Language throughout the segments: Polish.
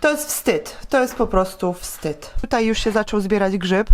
To jest wstyd. To jest po prostu wstyd. Tutaj już się zaczął zbierać grzyb.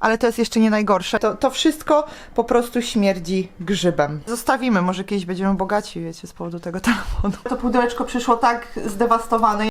Ale to jest jeszcze nie najgorsze. To, to wszystko po prostu śmierdzi grzybem. Zostawimy, może kiedyś będziemy bogaci, wiecie, z powodu tego telefonu. To pudełeczko przyszło tak zdewastowane.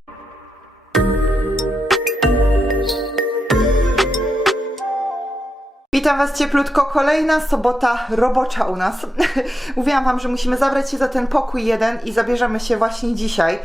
Witam Was cieplutko. Kolejna sobota robocza u nas. Mówiłam Wam, że musimy zabrać się za ten pokój jeden i zabierzemy się właśnie dzisiaj.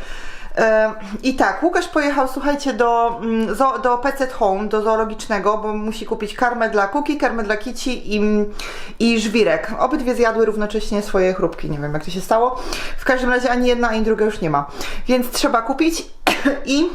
I tak, Łukasz pojechał, słuchajcie, do, mm, do PC Home, do zoologicznego, bo musi kupić karmę dla Kuki, karmę dla Kici i, i żwirek. Obydwie zjadły równocześnie swoje chrupki, nie wiem jak to się stało. W każdym razie ani jedna, ani druga już nie ma. Więc trzeba kupić i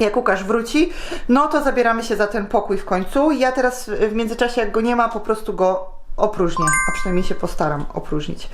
jak Łukasz wróci, no to zabieramy się za ten pokój w końcu. Ja teraz w międzyczasie, jak go nie ma, po prostu go opróżnię, a przynajmniej się postaram opróżnić.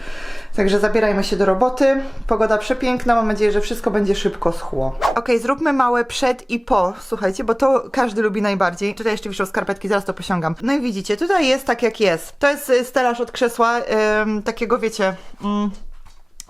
Także zabierajmy się do roboty. Pogoda przepiękna, mam nadzieję, że wszystko będzie szybko schło. Ok, zróbmy małe przed i po, słuchajcie, bo to każdy lubi najbardziej. Tutaj jeszcze wiszą skarpetki, zaraz to posiągam. No i widzicie, tutaj jest tak jak jest. To jest y, stelaż od krzesła, ym, takiego wiecie... Mm,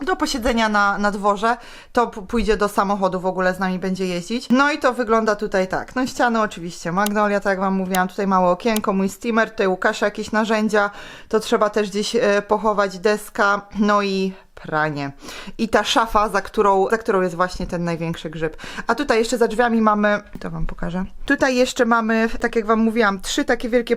do posiedzenia na, na dworze, to pójdzie do samochodu, w ogóle z nami będzie jeździć. No i to wygląda tutaj tak. No ściany oczywiście, Magnolia, tak jak Wam mówiłam, tutaj małe okienko, mój steamer, tutaj Łukasza jakieś narzędzia, to trzeba też gdzieś e, pochować, deska, no i pranie. I ta szafa, za którą, za którą jest właśnie ten największy grzyb. A tutaj jeszcze za drzwiami mamy, to Wam pokażę. Tutaj jeszcze mamy, tak jak Wam mówiłam, trzy takie wielkie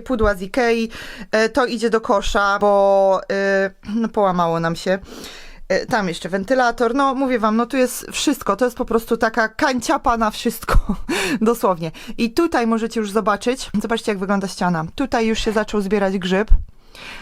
pudła z Ikei. E, to idzie do kosza, bo e, no, połamało nam się. E, Tam jeszcze wentylator, no mówię wam, no tu jest wszystko, to jest po prostu taka kanciapa na wszystko, dosłownie. I tutaj możecie już zobaczyć, zobaczcie jak wygląda ściana. Tutaj już się zaczął zbierać grzyb,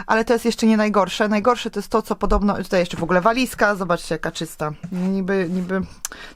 ale to jest jeszcze nie najgorsze. Najgorsze to jest to, co podobno, tutaj jeszcze w ogóle walizka, zobaczcie jaka czysta. Niby, niby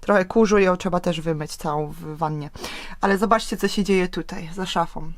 trochę kurzu ją trzeba też wymyć całą w wannie. Ale zobaczcie co się dzieje tutaj, za szafą.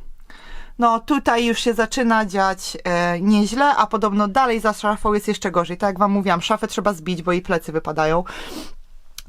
No tutaj już się zaczyna dziać e, nieźle, a podobno dalej za szafą jest jeszcze gorzej. Tak jak wam mówiłam, szafę trzeba zbić, bo jej plecy wypadają.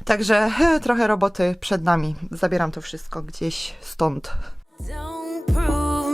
Także he, trochę roboty przed nami. Zabieram to wszystko gdzieś stąd. Don't prove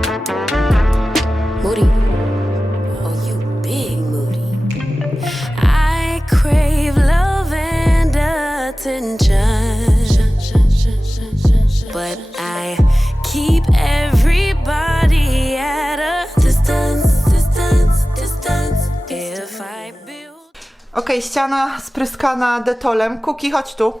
ściana spryskana detolem. Kuki, chodź tu.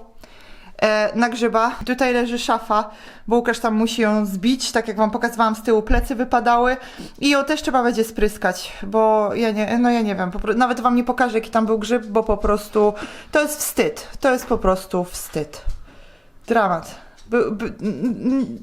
E, na grzyba. Tutaj leży szafa, bo Łukasz tam musi ją zbić, tak jak wam pokazywałam z tyłu, plecy wypadały i ją też trzeba będzie spryskać, bo ja nie, no ja nie wiem, nawet wam nie pokażę jaki tam był grzyb, bo po prostu to jest wstyd, to jest po prostu wstyd. Dramat. By, by,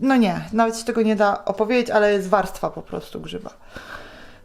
no nie, nawet się tego nie da opowiedzieć, ale jest warstwa po prostu grzyba.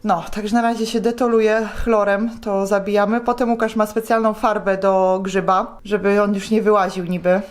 No, także na razie się detoluje chlorem, to zabijamy. Potem Łukasz ma specjalną farbę do grzyba, żeby on już nie wyłaził niby.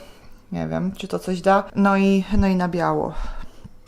Nie wiem, czy to coś da. No i, no i na biało.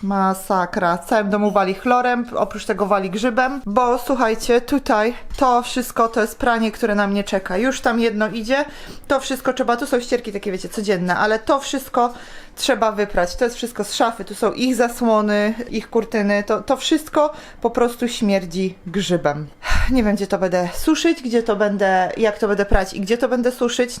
Masakra. Całym domu wali chlorem, oprócz tego wali grzybem, bo słuchajcie, tutaj to wszystko to jest pranie, które na mnie czeka. Już tam jedno idzie, to wszystko trzeba, tu są ścierki takie wiecie, codzienne, ale to wszystko trzeba wyprać. To jest wszystko z szafy, tu są ich zasłony, ich kurtyny, to, to wszystko po prostu śmierdzi grzybem. Nie wiem, gdzie to będę suszyć, gdzie to będę, jak to będę prać i gdzie to będę suszyć.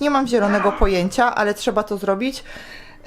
Nie mam zielonego pojęcia, ale trzeba to zrobić.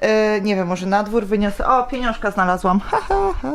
Yy, nie wiem, może na dwór wyniosę. O, pieniążka znalazłam. Ha, ha, ha.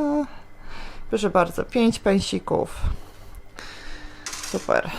Proszę bardzo, pięć pęsików. Super.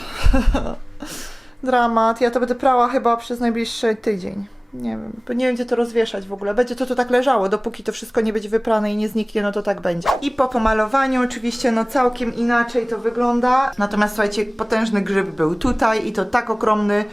Dramat. Ja to będę prała chyba przez najbliższy tydzień. Nie wiem, nie wiem gdzie to rozwieszać w ogóle. Będzie to tu tak leżało, dopóki to wszystko nie będzie wyprane i nie zniknie, no to tak będzie. I po pomalowaniu oczywiście no całkiem inaczej to wygląda. Natomiast słuchajcie, potężny grzyb był tutaj i to tak ogromny,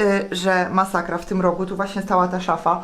y, że masakra w tym rogu. Tu właśnie stała ta szafa.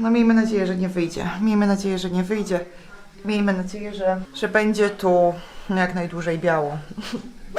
No miejmy nadzieję, że nie wyjdzie. Miejmy nadzieję, że nie wyjdzie. Miejmy nadzieję, że, że będzie tu jak najdłużej biało.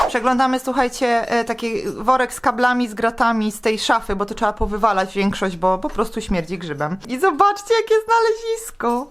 Przeglądamy, słuchajcie, e, taki worek z kablami, z gratami z tej szafy, bo to trzeba powywalać większość, bo po prostu śmierdzi grzybem. I zobaczcie, jakie znalezisko!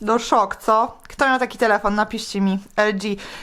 No szok, co? Kto miał taki telefon? Napiszcie mi. LG.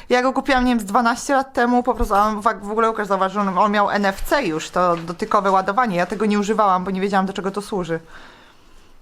Ja go kupiłam, nie wiem, z 12 lat temu, po prostu, a w ogóle Łukasz zauważył, on miał NFC już, to dotykowe ładowanie. Ja tego nie używałam, bo nie wiedziałam, do czego to służy.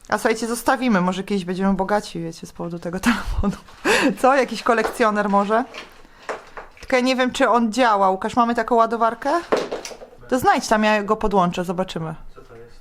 A słuchajcie, zostawimy, może kiedyś będziemy bogaci, wiecie, z powodu tego telefonu. Co? Jakiś kolekcjoner może? Tylko ja nie wiem, czy on działa. Łukasz, mamy taką ładowarkę? To znajdź tam, ja go podłączę, zobaczymy. Co to jest?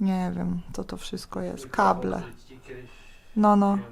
Nie wiem, co to wszystko jest. Kable. Kiedyś, No, no. nie wiem,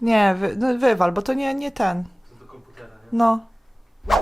Nie, wy, no wywal, bo to nie, nie ten. co do komputera, nie? No.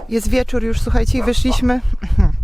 Jest wieczór już, słuchajcie, i wyszliśmy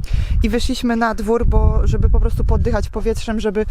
i wyszliśmy na dwór, bo żeby po prostu poddychać powietrzem, żeby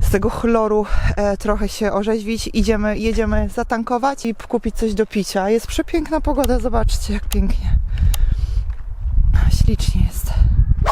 z tego chloru e, trochę się orzeźwić. Idziemy, jedziemy zatankować i kupić coś do picia. Jest przepiękna pogoda, zobaczcie jak pięknie. Ślicznie jest.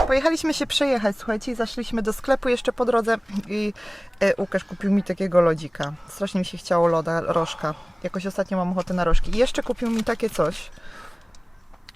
Pojechaliśmy się przejechać, słuchajcie, i zaszliśmy do sklepu jeszcze po drodze i e, Łukasz kupił mi takiego lodzika. Strasznie mi się chciało loda, rożka. Jakoś ostatnio mam ochotę na rożki. I jeszcze kupił mi takie coś.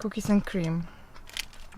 Cookies and cream.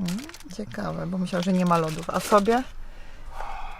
Mm, ciekawe, bo myślał, że nie ma lodów. A sobie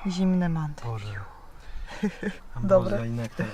zimne manty. Boże. Dobra. I nektar.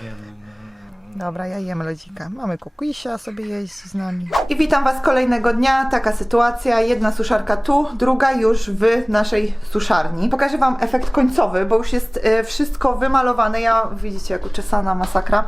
Dobra, ja jem lodzika. Mamy kukisia, sobie jeść z nami. I witam Was kolejnego dnia. Taka sytuacja. Jedna suszarka tu, druga już w naszej suszarni. Pokażę Wam efekt końcowy, bo już jest e, wszystko wymalowane. Ja, widzicie, jak uczesana masakra.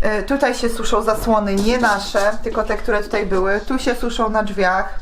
E, tutaj się suszą zasłony nie nasze, tylko te, które tutaj były. Tu się suszą na drzwiach.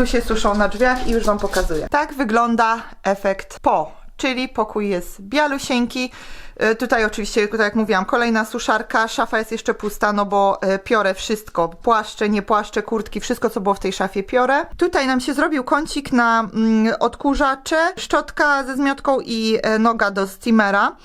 Tu się suszą na drzwiach i już Wam pokazuję. Tak wygląda efekt po, czyli pokój jest bialusieńki. E, Tutaj oczywiście, tak jak mówiłam, kolejna suszarka, szafa jest jeszcze pusta, no bo e, piorę wszystko, płaszcze, nie płaszcze, kurtki, wszystko co było w tej szafie piorę. Tutaj nam się zrobił kącik na mm, odkurzacze, szczotka ze zmiotką i e, noga do steamera.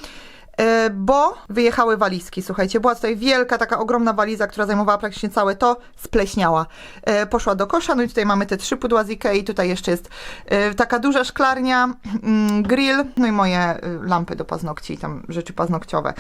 E, bo wyjechały walizki, słuchajcie, była tutaj wielka, taka ogromna waliza, która zajmowała praktycznie całe to, spleśniała. E, Poszła do kosza, no i tutaj mamy te trzy pudła z Ikei, tutaj jeszcze jest e, taka duża szklarnia, mm, grill, no i moje e, lampy do paznokci i tam rzeczy paznokciowe.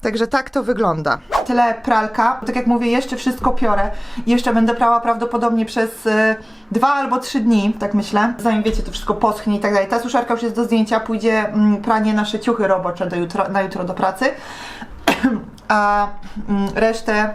Także tak to wygląda. Tyle pralka, tak jak mówię, jeszcze wszystko piorę, jeszcze będę prała prawdopodobnie przez e, dwa albo trzy dni, tak myślę, zanim wiecie, to wszystko poschnie i tak dalej. Ta suszarka już jest do zdjęcia, pójdzie mm, pranie nasze ciuchy robocze do na jutro do pracy, a mm, resztę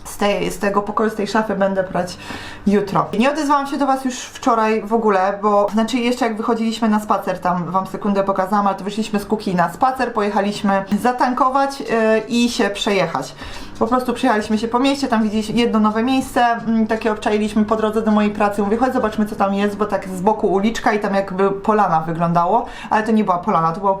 z, tej, z tego pokoju, z tej szafy będę prać jutro. Nie odezwałam się do Was już wczoraj w ogóle, bo znaczy jeszcze jak wychodziliśmy na spacer, tam Wam sekundę pokazałam, ale to wyszliśmy z Kuki na spacer, pojechaliśmy zatankować yy, i się przejechać. Po prostu przyjechaliśmy się po mieście, tam widzieliśmy jedno nowe miejsce, mm, takie obczailiśmy po drodze do mojej pracy. Mówię, chodź zobaczmy co tam jest, bo tak z boku uliczka i tam jakby polana wyglądało, ale to nie była polana, to było po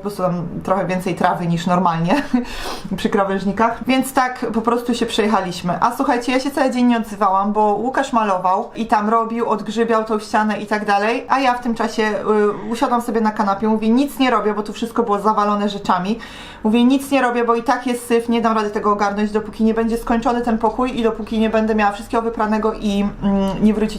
prostu tam trochę więcej trawy niż normalnie przy krawężnikach, więc tak po prostu się przejechaliśmy. A słuchajcie, ja się cały dzień nie odzywałam, bo Łukasz malował i tam robił, odgrzybiał tą ścianę i tak dalej, a ja w tym czasie y, usiadłam sobie na kanapie, mówię, nic nie robię, bo tu wszystko było zawalone rzeczami. Mówię, nic nie robię, bo i tak jest syf, nie dam rady tego ogarnąć, dopóki nie będzie skończony ten pokój i dopóki nie będę miała wszystkiego wypranego i mm, nie wróci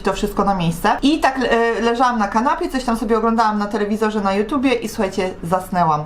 to wszystko na miejsce. I tak e, leżałam na kanapie, coś tam sobie oglądałam na telewizorze na YouTubie i słuchajcie, zasnęłam.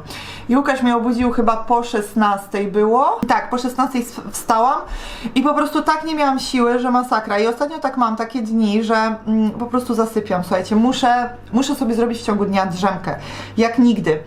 I Łukasz mnie obudził chyba po 16 było. Tak, po 16 s- wstałam i po prostu tak nie miałam siły, że masakra. I ostatnio tak mam takie dni, że mm, po prostu zasypiam, słuchajcie. Muszę, muszę sobie zrobić w ciągu dnia drzemkę. Jak nigdy.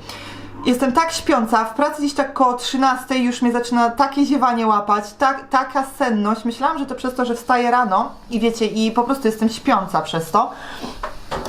Jestem tak śpiąca, w pracy gdzieś tak koło 13 już mnie zaczyna takie ziewanie łapać, tak, taka senność. Myślałam, że to przez to, że wstaję rano i wiecie, i po prostu jestem śpiąca przez to.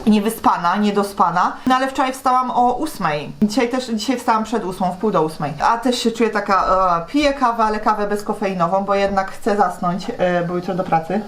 Niewyspana, niedospana. No ale wczoraj wstałam o 8. Dzisiaj też, dzisiaj wstałam przed 8, w pół do 8. A też się czuję taka, e, piję kawę, ale kawę bezkofeinową, bo jednak chcę zasnąć, e, bo jutro do pracy.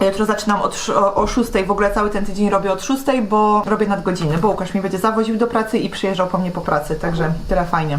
Jutro zaczynam od, o, o 6, w ogóle cały ten tydzień robię od 6, bo robię nadgodziny, bo Łukasz mnie będzie zawoził do pracy i przyjeżdżał po mnie po pracy, także tyle fajnie.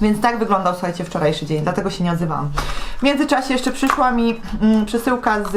Więc tak wyglądał, słuchajcie, wczorajszy dzień, dlatego się nie odzywałam. W międzyczasie jeszcze przyszła mi mm, przesyłka z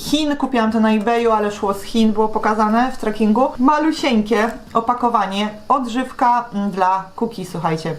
Chin, kupiłam to na eBayu, ale szło z Chin, było pokazane w trackingu. Malusieńkie opakowanie, odżywka mm, dla kuki, słuchajcie.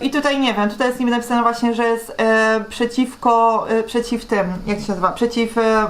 I tutaj nie wiem, tutaj jest niby napisane właśnie, że jest e, przeciwko, e, przeciw tym, jak się nazywa, przeciw, e,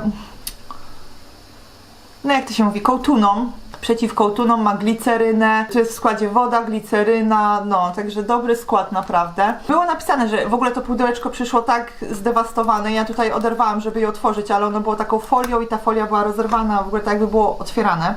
no jak to się mówi, kołtunom. Przeciw kołtunom ma glicerynę, tu jest w składzie woda, gliceryna, no, także dobry skład naprawdę. Było napisane, że w ogóle to pudełeczko przyszło tak zdewastowane, ja tutaj oderwałam, żeby je otworzyć, ale ono było taką folią i ta folia była rozerwana, w ogóle tak jakby było otwierane.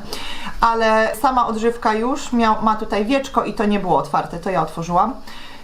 Ale sama odżywka już miał, ma tutaj wieczko i to nie było otwarte, to ja otworzyłam.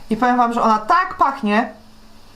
I powiem Wam, że ona tak pachnie,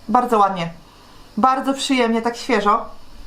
bardzo ładnie, bardzo przyjemnie, tak świeżo.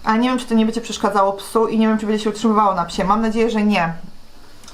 Ale nie wiem, czy to nie będzie przeszkadzało psu i nie wiem, czy będzie się utrzymywało na psie. Mam nadzieję, że nie.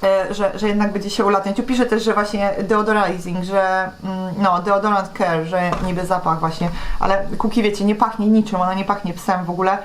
E, Że, że jednak będzie się ulatniać. Tu pisze też, że właśnie deodorizing, że mm, no, deodorant care, że niby zapach właśnie, ale kuki wiecie, nie pachnie niczym, ona nie pachnie psem w ogóle.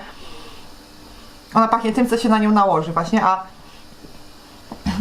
Ona pachnie tym, co się na nią nałoży właśnie, a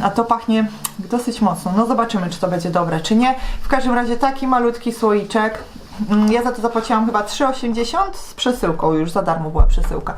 a to pachnie dosyć mocno. No zobaczymy, czy to będzie dobre, czy nie. W każdym razie taki malutki słoiczek. Mm, Ja za to zapłaciłam chyba 3,80 z przesyłką, już za darmo była przesyłka.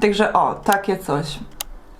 Także o, takie coś.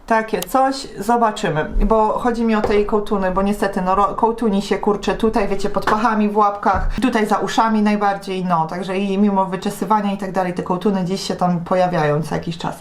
Takie coś, zobaczymy, bo chodzi mi o tej kołtuny, bo niestety no, kołtuni się kurczę tutaj, wiecie, pod pachami, w łapkach, tutaj za uszami najbardziej, no, także i mimo wyczesywania i tak dalej, te kołtuny gdzieś się tam pojawiają co jakiś czas.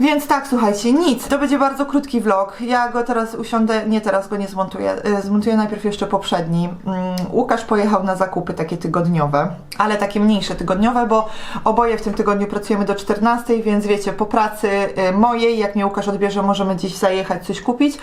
Więc tak, słuchajcie, nic. To będzie bardzo krótki vlog. Ja go teraz usiądę, nie teraz go nie zmontuję. y, Zmontuję najpierw jeszcze poprzedni. Mm, Łukasz pojechał na zakupy takie tygodniowe, ale takie mniejsze tygodniowe, bo oboje w tym tygodniu pracujemy do 14, więc wiecie, po pracy y, mojej, jak mnie Łukasz odbierze, możemy gdzieś zajechać, coś kupić.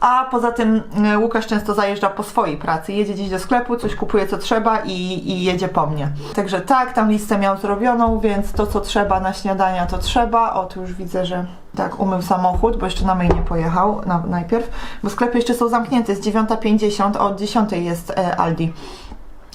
A poza tym y, Łukasz często zajeżdża po swojej pracy. Jedzie gdzieś do sklepu, coś kupuje co trzeba i, i jedzie po mnie. Także tak, tam listę miał zrobioną, więc to co trzeba na śniadania to trzeba. O, tu już widzę, że tak, umył samochód, bo jeszcze na myjnie pojechał na, najpierw, bo sklepy jeszcze są zamknięte, jest 9.50, a od 10.00 jest e, Aldi.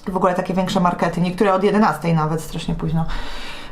W ogóle takie większe markety, niektóre od 11.00 nawet, strasznie późno.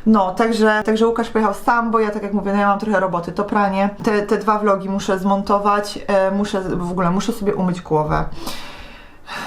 No, także, także Łukasz pojechał sam, bo ja tak jak mówię, no ja mam trochę roboty, to pranie. Te, te dwa vlogi muszę zmontować, e, muszę, w ogóle muszę sobie umyć głowę.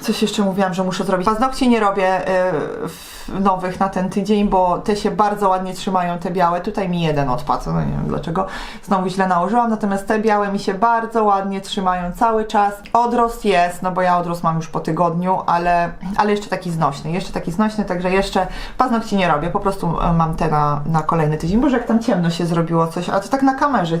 Coś jeszcze mówiłam, że muszę zrobić. Paznokci nie robię y, nowych na ten tydzień, bo te się bardzo ładnie trzymają, te białe. Tutaj mi jeden odpadł, no nie wiem dlaczego. Znowu źle nałożyłam, natomiast te białe mi się bardzo ładnie trzymają cały czas. Odrost jest, no bo ja odrost mam już po tygodniu, ale, ale jeszcze taki znośny, jeszcze taki znośny, także jeszcze paznokci nie robię, po prostu e, mam te na, na kolejny tydzień. Boże, jak tam ciemno się zrobiło coś, a to tak na kamerze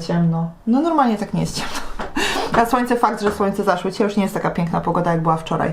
ciemno. No normalnie tak nie jest ciemno. A słońce, fakt, że słońce zaszło. Dzisiaj już nie jest taka piękna pogoda, jak była wczoraj.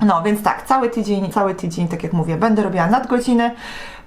No, więc tak, cały tydzień, cały tydzień, tak jak mówię, będę robiła nadgodziny.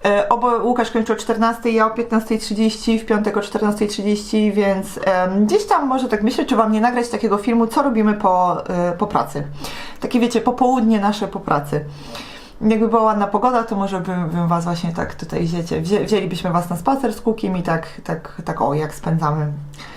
E, Obo Łukasz kończy o 14, ja o 15.30, w piątek o 14.30, więc em, gdzieś tam może tak myślę, czy Wam nie nagrać takiego filmu, co robimy po, e, po pracy. Takie wiecie, popołudnie nasze po pracy. Jakby była ładna pogoda, to może bym, bym Was właśnie tak tutaj wzięcie, wzię, wzięlibyśmy Was na spacer z Kukim i tak, tak, tak o, jak spędzamy e,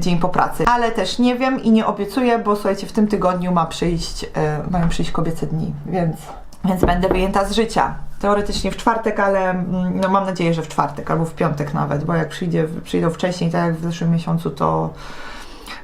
dzień po pracy. Ale też nie wiem i nie obiecuję, bo słuchajcie, w tym tygodniu ma przyjść, e, mają przyjść kobiece dni, więc, więc będę wyjęta z życia. Teoretycznie w czwartek, ale mm, no, mam nadzieję, że w czwartek albo w piątek nawet, bo jak przyjdzie, przyjdą wcześniej, tak jak w zeszłym miesiącu, to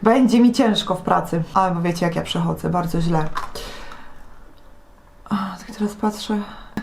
będzie mi ciężko w pracy. Albo wiecie, jak ja przechodzę, bardzo źle. A, tak teraz patrzę.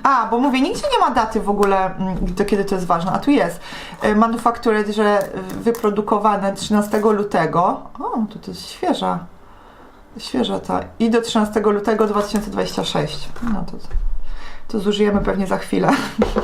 A, bo mówię, nigdzie nie ma daty w ogóle, mm, do kiedy to jest ważne, a tu jest. E, Manufactured, że wyprodukowane 13 lutego. O, to, to jest świeża. Świeża ta. I do 13 lutego 2026. No to, to zużyjemy pewnie za chwilę.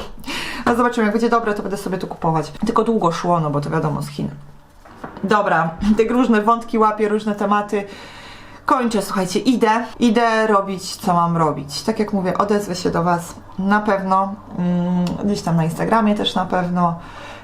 A zobaczymy, jak będzie dobre, to będę sobie to kupować. Tylko długo szło, no bo to wiadomo z Chin. Dobra, te różne wątki łapię, różne tematy. Kończę, słuchajcie, idę, idę robić, co mam robić. Tak jak mówię, odezwę się do Was na pewno, mm, gdzieś tam na Instagramie też na pewno.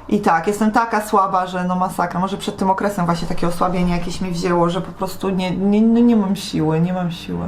I tak, jestem taka słaba, że no masakra. Może przed tym okresem właśnie takie osłabienie jakieś mi wzięło, że po prostu nie, nie, no nie mam siły, nie mam siły.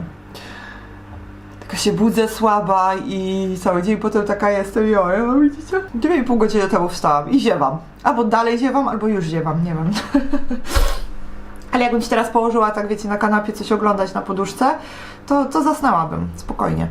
Taka się budzę słaba i cały dzień potem taka jestem i o, ja, widzicie? 2,5 godziny temu wstałam i ziewam. Albo dalej ziewam, albo już ziewam, nie wiem. Ale jakbym się teraz położyła, tak wiecie, na kanapie coś oglądać na poduszce, to, to zasnęłabym spokojnie.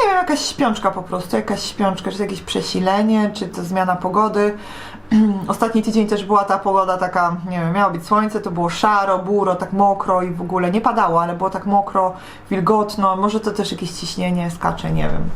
Nie wiem, jakaś śpiączka po prostu, jakaś śpiączka, czy to jakieś przesilenie, czy to zmiana pogody. Ostatni tydzień też była ta pogoda taka, nie wiem, miało być słońce, to było szaro, buro, tak mokro i w ogóle nie padało, ale było tak mokro, wilgotno. Może to też jakieś ciśnienie skacze, nie wiem.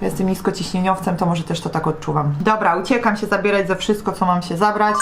Jestem niskociśnieniowcem, to może też to tak odczuwam. Dobra, uciekam się zabierać za wszystko, co mam się zabrać.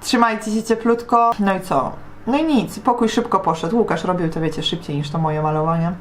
Trzymajcie się cieplutko. No i co? No i nic, pokój szybko poszedł. Łukasz robił to, wiecie, szybciej niż to moje malowanie.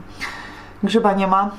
Grzyba nie ma.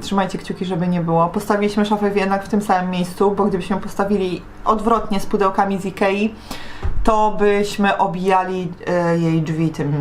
Trzymajcie kciuki, żeby nie było. Postawiliśmy szafę jednak w tym samym miejscu, bo gdybyśmy postawili odwrotnie z pudełkami z Ikei, to byśmy obijali e, jej drzwi tym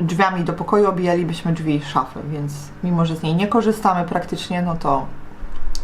drzwiami do pokoju, obijalibyśmy drzwi szafy, więc mimo, że z niej nie korzystamy praktycznie, no to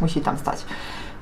musi tam stać.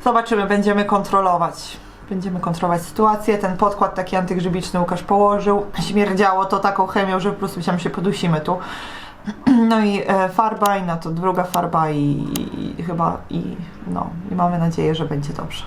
Zobaczymy, będziemy kontrolować. Będziemy kontrolować sytuację. Ten podkład taki antygrzybiczny Łukasz położył. Śmierdziało to taką chemią, że po prostu myślałam, się podusimy tu. No i e, farba, i na to druga farba i, i chyba i no, i mamy nadzieję, że będzie dobrze.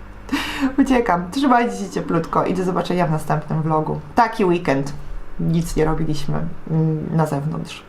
Uciekam. Trzymajcie się cieplutko i do zobaczenia w następnym vlogu. Taki weekend. Nic nie robiliśmy mm, na zewnątrz.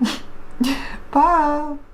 Pa!